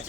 What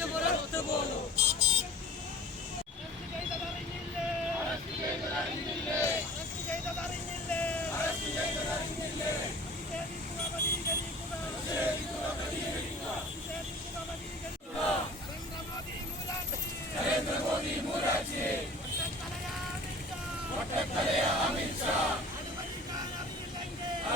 the?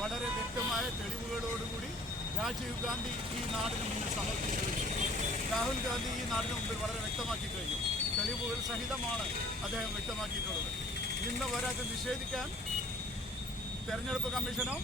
വളരെ വ്യക്തമായ തെളിവുകളോടുകൂടി രാജീവ് ഗാന്ധി ഈ നാടിന് മുന്നിൽ സമർപ്പിച്ചു രാഹുൽ ഗാന്ധി ഈ നാടിന് മുമ്പിൽ വളരെ വ്യക്തമാക്കി കഴിഞ്ഞു. തെളിവുകൾ സഹിതമാണ് അദ്ദേഹം വ്യക്തമാക്കിയിട്ടുള്ളത്. ഇന്ന് വരെ നിഷേധിക്കാൻ തെരഞ്ഞെടുപ്പ് കമ്മീഷനോ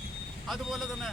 അതുപോലെ തന്നെ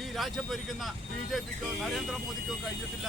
ഈ രാജ്യം ഭരിക്കുന്ന ബി ജെ പിക്കോ നരേന്ദ്രമോദിക്കോ കഴിഞ്ഞിട്ടില്ല.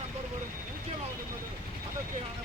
നമ്പർ അതൊക്കെയാണ്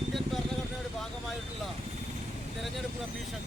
ഇന്ത്യൻ ഭരണഘടനയുടെ ഭാഗമായിട്ടുള്ള തിരഞ്ഞെടുപ്പ് കമ്മീഷൻ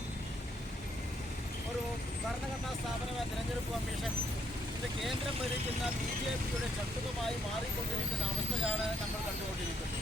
ഒരു ഭരണഘടനാ സ്ഥാപനമായ തിരഞ്ഞെടുപ്പ് കമ്മീഷൻ ഇന്ന് കേന്ദ്രം ഭരിക്കുന്ന ബി ജെ പിയുടെ ശത്രുതമായി മാറിക്കൊണ്ടിരിക്കുന്ന അവസ്ഥയാണ് നമ്മൾ കണ്ടുകൊണ്ടിരിക്കുന്നത്.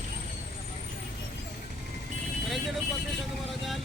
തിരഞ്ഞെടുപ്പ് കമ്മീഷൻ എന്ന് പറഞ്ഞാൽ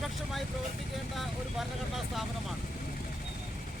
നിഷ്പക്ഷമായി പ്രവർത്തിക്കേണ്ട ഒരു ഭരണഘടനാ സ്ഥാപനമാണ്.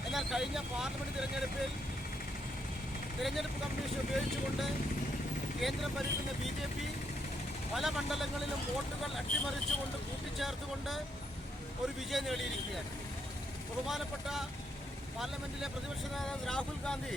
എന്നാൽ കഴിഞ്ഞ പാർലമെന്റ് തിരഞ്ഞെടുപ്പിൽ തിരഞ്ഞെടുപ്പ് കമ്മീഷൻ ഉപയോഗിച്ചുകൊണ്ട് കേന്ദ്രം ഭരിക്കുന്ന ബി ജെ പി പല മണ്ഡലങ്ങളിലും വോട്ടുകൾ അട്ടിമറിച്ചുകൊണ്ട് കൂട്ടിച്ചേർത്തുകൊണ്ട് ഒരു വിജയം നേടിയിരിക്കുകയാണ്. ബഹുമാനപ്പെട്ട പാർലമെന്റിലെ പ്രതിപക്ഷ നേതാവ് രാഹുൽ ഗാന്ധി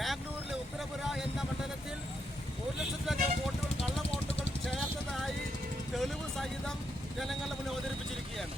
ബാംഗ്ലൂരിലെ ഉത്തരപുര എന്ന മണ്ഡലത്തിൽ ഒരു ലക്ഷത്തിലധികം വോട്ടുകൾ കള്ള വോട്ടുകൾ ചേർത്തതായി തെളിവ് സഹിതം ജനങ്ങളുടെ മുന്നിൽ അവതരിപ്പിച്ചിരിക്കുകയാണ്.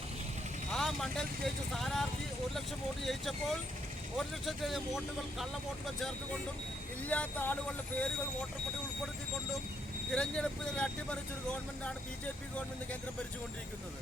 ആ മണ്ഡലത്തിൽ ജയിച്ച സ്ഥാനാർത്ഥി ഒരു ലക്ഷം വോട്ട് ജയിച്ചപ്പോൾ ഒരു ലക്ഷത്തിലധികം വോട്ടുകൾ കള്ള വോട്ടുകൾ ചേർത്തുകൊണ്ടും ഇല്ലാത്ത ആളുകളുടെ പേരുകൾ വോട്ടർ പട്ടിക ഉൾപ്പെടുത്തിക്കൊണ്ടും തിരഞ്ഞെടുപ്പിൽ അട്ടിമറിച്ചൊരു ഗവൺമെന്റാണ് ബി ജെ പി ഗവൺമെന്റ് കേന്ദ്രം ഭരിച്ചുകൊണ്ടിരിക്കുന്നത്.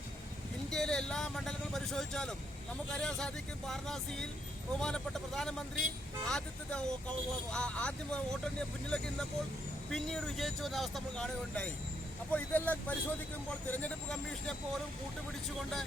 ഇന്ത്യയിലെ എല്ലാ മണ്ഡലങ്ങളും പരിശോധിച്ചാലും നമുക്കറിയാൻ സാധിക്കും വാരണാസിയിൽ ബഹുമാനപ്പെട്ട പ്രധാനമന്ത്രി ആദ്യത്തെ ആദ്യം വോട്ടെണ്ണിയെ പിന്നിലേക്ക് നിന്നപ്പോൾ പിന്നീട് വിജയിച്ചു എന്ന അവസ്ഥ നമ്മൾ കാണുകയുണ്ടായി. അപ്പോൾ ഇതെല്ലാം പരിശോധിക്കുമ്പോൾ തിരഞ്ഞെടുപ്പ് കമ്മീഷനെ പോലും കൂട്ടുപിടിച്ചുകൊണ്ട്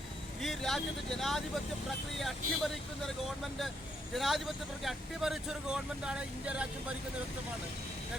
ഈ രാജ്യത്തെ ജനാധിപത്യ പ്രക്രിയ അട്ടിമറിക്കുന്ന ഒരു ഗവൺമെന്റ് ജനാധിപത്യ പ്രക്രിയ അട്ടിമറിച്ച ഒരു ഗവൺമെന്റാണ് ഇന്ത്യ രാജ്യം ഭരിക്കുന്ന വ്യക്തമാണ്.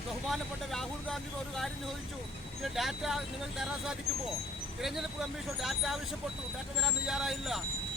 ബഹുമാനപ്പെട്ട രാഹുൽ ഗാന്ധി ഒരു കാര്യം ചോദിച്ചു. ഇത് ഡാറ്റ നിങ്ങൾ തരാൻ സാധിക്കുമോ? തിരഞ്ഞെടുപ്പ് കമ്മീഷൻ ഡാറ്റ ആവശ്യപ്പെട്ടു. ഡാറ്റ തരാൻ തയ്യാറായില്ല.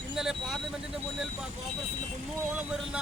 ഇന്നലെ പാർലമെന്റിന്റെ മുന്നിൽ കോൺഗ്രസിന്റെ മുന്നൂറോളം വരുന്ന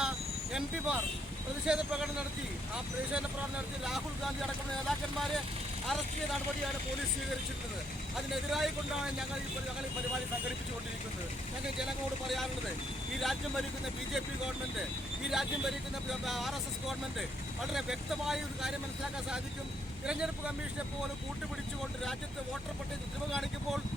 എം പിമാർ പ്രതിഷേധ പ്രകടനം നടത്തി. ആ പ്രതിഷേധ പ്രകടനം നടത്തി രാഹുൽ ഗാന്ധി അടക്കമുള്ള നേതാക്കന്മാരെ അറസ്റ്റ് ചെയ്ത നടപടിയാണ് പോലീസ് സ്വീകരിച്ചിട്ടുള്ളത്. അതിനെതിരായി കൊണ്ടാണ് ഞങ്ങൾ ഞങ്ങൾ ഈ പരിപാടി സംഘടിപ്പിച്ചുകൊണ്ടിരിക്കുന്നത്. ഞങ്ങൾ ജനങ്ങളോട് പറയാനുള്ളത് ഈ രാജ്യം ഭരിക്കുന്ന ബി ജെ പി ഗവൺമെന്റ് ഈ രാജ്യം ഭരിക്കുന്ന ആർ എസ് എസ് ഗവൺമെന്റ് വളരെ വ്യക്തമായ ഒരു കാര്യം മനസ്സിലാക്കാൻ സാധിക്കും. തിരഞ്ഞെടുപ്പ് കമ്മീഷനെ പോലും കൂട്ടുപിടിച്ചുകൊണ്ട് രാജ്യത്ത് വോട്ടർ പട്ടിക കൃത്രിമ കാണിക്കുമ്പോൾ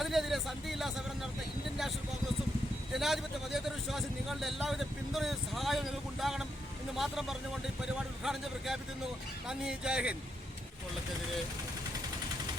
അതിനെതിരെ സന്ധിയില്ലാ സമരം നടത്തുന്ന ഇന്ത്യൻ നാഷണൽ കോൺഗ്രസും ജനാധിപത്യ മതേതര വിശ്വാസം നിങ്ങളുടെ എല്ലാവിധ പിന്തുണയും സഹായവും നിങ്ങൾക്ക് ഉണ്ടാകണം എന്ന് മാത്രം പറഞ്ഞുകൊണ്ട് ഈ പരിപാടി ഉദ്ഘാടനം പ്രഖ്യാപിക്കുന്നു. നന്ദി ജയ് ഹിന്ദ്. കൊള്ളക്കെതിരെ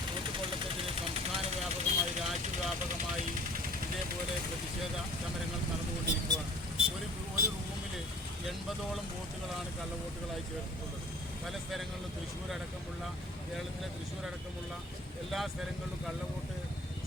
വോട്ട് കൊള്ളക്കെതിരെ സംസ്ഥാന വ്യാപകമായി രാജ്യവ്യാപകമായി ഇതേപോലെ പ്രതിഷേധ സമരങ്ങൾ നടന്നുകൊണ്ടിരിക്കുകയാണ്. ഒരു ഒരു റൂമിൽ എൺപതോളം വോട്ടുകളാണ് കള്ളവോട്ടുകളായി ചേർത്തിട്ടുള്ളത്. പല സ്ഥലങ്ങളിലും തൃശ്ശൂർ അടക്കമുള്ള കേരളത്തിലെ തൃശ്ശൂർ അടക്കമുള്ള എല്ലാ സ്ഥലങ്ങളിലും കള്ളവോട്ട്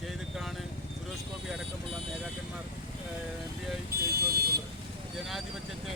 ചെയ്തിട്ടാണ് ഗോപി അടക്കമുള്ള നേതാക്കന്മാർ എം പി ആയി വന്നിട്ടുള്ളത് ജനാധിപത്യത്തെ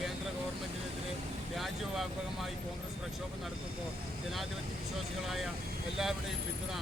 കേന്ദ്ര ഗവൺമെന്റിനെതിരെ രാജ്യവ്യാപകമായി കോൺഗ്രസ് പ്രക്ഷോഭം നടത്തുമ്പോൾ ജനാധിപത്യ വിശ്വാസികളായ എല്ലാവരുടെയും പിന്തുണ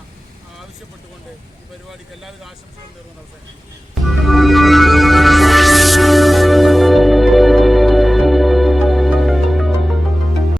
ആവശ്യപ്പെട്ടുകൊണ്ട് ഈ പരിപാടിക്ക് എല്ലാവിധ ആശംസകളും നേർന്ന അവസരം